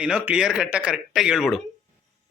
ನೀನು ಕ್ಲಿಯರ್ ಕಟ್ಟಾಗಿ ಕರೆಕ್ಟಾಗಿ ಹೇಳ್ಬಿಡು.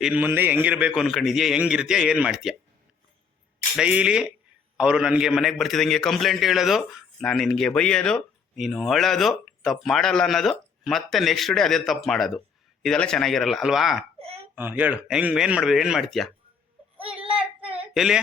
ಇನ್ನು ಮುಂದೆ ಹೆಂಗಿರ್ಬೇಕು ಅನ್ಕೊಂಡಿದ್ಯಾ, ಹೆಂಗಿರ್ತೀಯ, ಏನು ಮಾಡ್ತೀಯ? ಡೈಲಿ ಅವರು ನನಗೆ ಮನೆಗೆ ಬರ್ತಿದ್ದಂಗೆ ಕಂಪ್ಲೇಂಟ್ ಹೇಳೋದು, ನಾನು ನಿನಗೆ ಬೈಯೋದು, ನೀನು ಅಳೋದು, ತಪ್ಪು ಮಾಡಲ್ಲ ಅನ್ನೋದು, ಮತ್ತೆ ನೆಕ್ಸ್ಟ್ ಡೇ ಅದೇ ತಪ್ಪು ಮಾಡೋದು. ಇದೆಲ್ಲ ಚೆನ್ನಾಗಿರಲ್ಲ, ಅಲ್ವಾ? ಹೇಳು. ಹೆಂಗ್, ಏನು ಮಾಡ್ಬೇಕು ಏನು ಮಾಡ್ತೀಯ? ಎಲ್ಲಿ?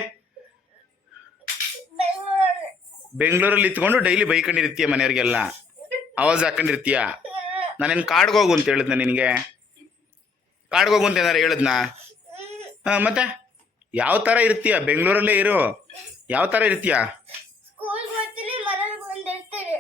ಬೆಂಗಳೂರು ಬೆಂಗಳೂರಲ್ಲಿ ಇತ್ಕೊಂಡು ಡೈಲಿ ಬೈಕೊಂಡಿರ್ತೀಯ ಮನೆಯವ್ರಿಗೆಲ್ಲ? ಆವಾಜ್ ಹಾಕೊಂಡಿರ್ತೀಯ? ನಾನೇನು ಕಾಡ್ಗೋಗು ಅಂತ ಹೇಳಿದ್ನ ನಿನಗೆ? ಕಾಡ್ಗೋಗು ಅಂತ ಏನಾರು ಹೇಳಿದ್ನ? ಹಾಂ ಮತ್ತೆ? ಯಾವ ಥರ ಇರ್ತೀಯ? ಬೆಂಗಳೂರಲ್ಲೇ ಇರು. ಯಾವ ಥರ ಇರ್ತೀಯ?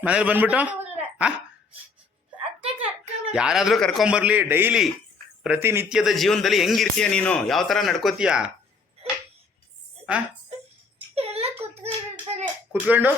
ಮನೇಲಿ ಬಂದ್ಬಿಟ್ಟು? ಹಾಂ? ಯಾರಾದರೂ ಕರ್ಕೊಂಬರ್ಲಿ ಡೈಲಿ. ಪ್ರತಿನಿತ್ಯದ ಜೀವನದಲ್ಲಿ ಹೆಂಗಿರ್ತೀಯ ನೀನು? ಯಾವ ಥರ ನಡ್ಕೋತೀಯ? ಹಾಂ? ಕುತ್ಕೊಂಡು?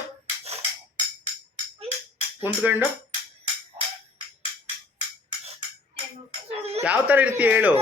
ಕುಂತ್ಕೊಂಡು? ಯಾವ ಥರ ಇರ್ತೀಯ ಹೇಳು?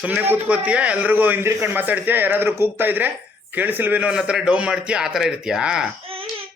ಸುಮ್ಮನೆ ಕೂತ್ಕೋತೀಯ? ಎಲ್ರಿಗೂ ಹಿಂದಿರ್ಕೊಂಡು ಮಾತಾಡ್ತೀಯ? ಯಾರಾದರೂ ಕೂಗ್ತಾ ಇದ್ರೆ ಕೇಳಿಸಿಲ್ವೇನೋ ಅನ್ನೋ ಥರ ಡೌನ್ ಮಾಡ್ತೀಯ? ಆ ಥರ ಇರ್ತೀಯಾ?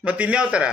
ಮತ್ತೆ ಇನ್ಯಾವ ಥರ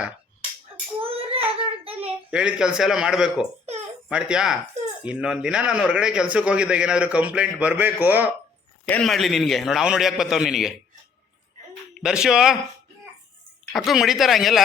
ಹೇಳಿದ ಕೆಲಸ ಎಲ್ಲ ಮಾಡಬೇಕು. ಮಾಡ್ತೀಯಾ? ಇನ್ನೊಂದು ದಿನ ನಾನು ಹೊರಗಡೆ ಕೆಲ್ಸಕ್ಕೆ ಹೋಗಿದ್ದಾಗ ಏನಾದರೂ ಕಂಪ್ಲೇಂಟ್ ಬರಬೇಕು. ಏನು ಮಾಡಲಿ ನಿನಗೆ? ನೋಡಿ ಅವ್ನು ಹೊಡಿಯಕ್ಕೆ ಬರ್ತಾವ ನಿನಗೆ. ದರ್ಶು ಅಕ್ಕ ಹೊಡಿತಾರ ಹಂಗೆಲ್ಲ?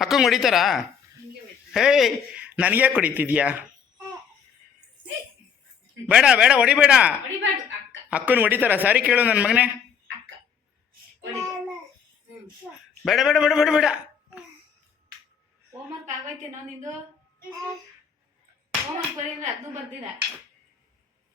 ಅಕ್ಕಂಗೆ ಹೊಡಿತಾರಾ? ಹೇ ನನಗೆ ಹೊಡಿತಿದ್ಯಾ? ಬೇಡ ಬೇಡ ಹೊಡಿಬೇಡ. ಅಕ್ಕನ ಹೊಡಿತಾರ? ಸಾರಿ ಕೇಳು ನನ್ನ ಮಗನೇ. ಬೇಡ ಬೇಡ ಬೇಡ ಬೇಡ ಬೇಡ.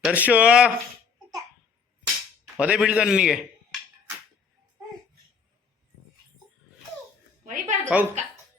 ದರ್ಶು ಒದೆ ಬೀಳ್ದ ನಿನಗೆ?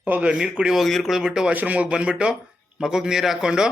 ಹೋಗ್, ನೀರು ಕುಡಿ, ಹೋಗಿ, ನೀರು ಕುಡಿದ್ಬಿಟ್ಟು ವಾಶ್ರೂಮ್ ಹೋಗಿ ಬಂದ್ಬಿಟ್ಟು ಮಕ್ಕಕ್ಕೆ ನೀರು ಹಾಕ್ಕೊಂಡು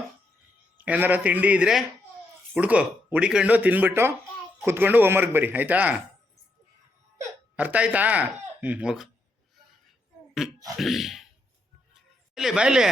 ಏನಾರ ತಿಂಡಿ ಇದ್ರೆ ಹುಡ್ಕೋ, ಹುಡಿಕೊಂಡು ತಿನ್ಬಿಟ್ಟು ಕುತ್ಕೊಂಡು ಹೋಮ್ವರ್ಕ್ ಬರಿ, ಆಯ್ತಾ? ಅರ್ಥ ಆಯ್ತಾ? ಹ್ಞೂ ಹೋಗು. ಬಾಯ್ಲಿ ಬಾಯ್ಲಿ.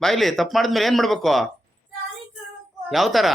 ಬಾಯ್ಲಿ, ತಪ್ಪು ಮಾಡಿದ್ಮೇಲೆ ಏನು ಮಾಡಬೇಕು? ಯಾವ ಥರ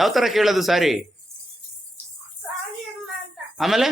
ಯಾವ ಥರ ಕೇಳೋದು ಸಾರಿ? ಆಮೇಲೆ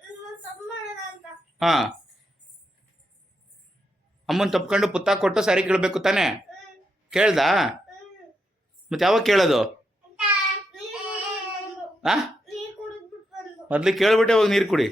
ನಾನು ತಪ್ಪು ಮಾಡೋಣ ಅಂತ ಹಾಂ. ಅಮ್ಮನ ತಪ್ಕೊಂಡು ಪುತ್ತ ಕೊಟ್ಟು ಸಾರಿ ಕೇಳಬೇಕು ತಾನೆ? ಕೇಳ್ದಾ? ಮತ್ತೆ ಯಾವಾಗ ಕೇಳೋದು? ಆ? ಮೊದ್ಲು ಕೇಳ್ಬಿಟ್ಟೆ ಹೋಗಿ ನೀರು ಕುಡಿ.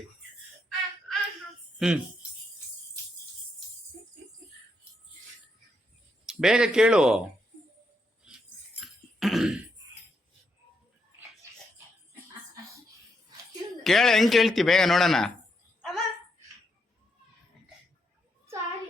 ಹ್ಞೂ ಬೇಗ ಕೇಳು. ಕೇಳ, ಹೆಂಗೆ ಕೇಳ್ತಿ? ಬೇಗ ನೋಡೋಣ ಅಮ್ಮ ಸಾರಿ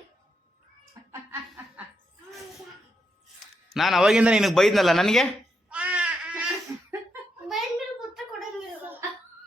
ನಾನು ಅವಾಗಿಂದ ನಿನಗೆ ಬೈದ್ನಲ್ಲ ನನಗೆ?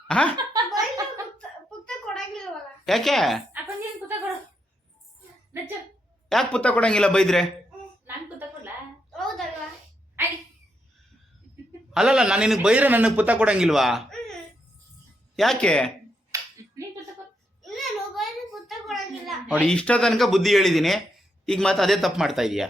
ಹಾಂ? ಯಾಕೆ? ಅಪ್ಪ ನೀನು ಕುತ್ತ ಕೊಡು. ನಚ್ಚು ಯಾಕೆ ಪುತ್ತ ಕೊಡಂಗಿಲ್ಲ ಬೈದ್ರೆ? ಅಲ್ಲಲ್ಲ ನಾನು ನಿನಗೆ ಬೈದ್ರೆ ನನಗೆ ಪುತ್ತ ಕೊಡಂಗಿಲ್ವಾ? ಯಾಕೆ? ನೋಡಿ ಇಷ್ಟ ತನಕ ಬುದ್ಧಿ ಹೇಳಿದ್ದೀನಿ ಈಗ ಮತ್ತೆ ಅದೇ ತಪ್ಪು ಮಾಡ್ತಾ ಇದೀಯಾ?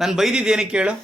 ನಾನು ಬೈದಿದ್ದು ಏನಕ್ಕೆ ಕೇಳು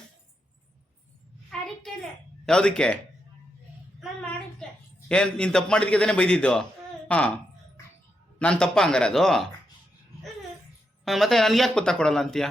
ಯಾವುದಕ್ಕೆ? ಏನು ನೀನು ತಪ್ಪು ಮಾಡಿದ್ಕೆ ತಾನೇ ಬೈದಿದ್ದು? ಹಾಂ. ನಾನು ತಪ್ಪ ಹಂಗಾರೆ ಅದು? ಹಾಂ ಮತ್ತೆ ನನಗೆ ಯಾಕೆ ಪುತ್ತ ಕೊಡಲ್ಲ ಅಂತೀಯ?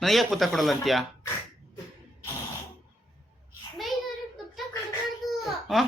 ನನಗೆ ಯಾಕೆ ಪುತ್ತ ಕೊಡಲ್ಲ ಅಂತೀಯ? ಹಾಂ?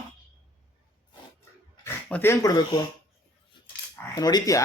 ಮತ್ತೇನು ಕೊಡಬೇಕು? ನಾನು ಹೊಡಿತೀಯಾ?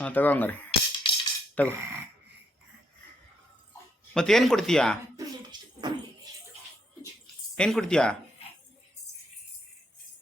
ಹಾಂ ತಗೋ ಹಂಗಾರೆ. ತಗೋ. ಮತ್ತೇನು ಕೊಡ್ತೀಯಾ? ಏನು ಕೊಡ್ತೀಯಾ?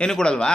ಏನು ಕೊಡಲ್ವಾ?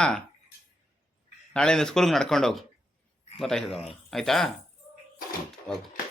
ನಾಳೆಯಿಂದ ಸ್ಕೂಲ್ಗೆ ನಡ್ಕೊಂಡು ಹೋಗು. ಗೊತ್ತಾಯ್ತದ ಆಯಿತಾ? ಹೋಗು.